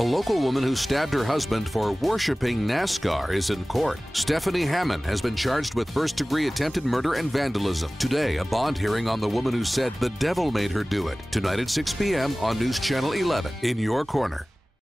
A local woman who stabbed her husband for worshiping NASCAR is in court. Stephanie Hamman has been charged with first degree attempted murder and vandalism. Today, a bond hearing on the woman who said the devil made her do it. Tonight at 6 p.m. on News Channel 11 in your corner.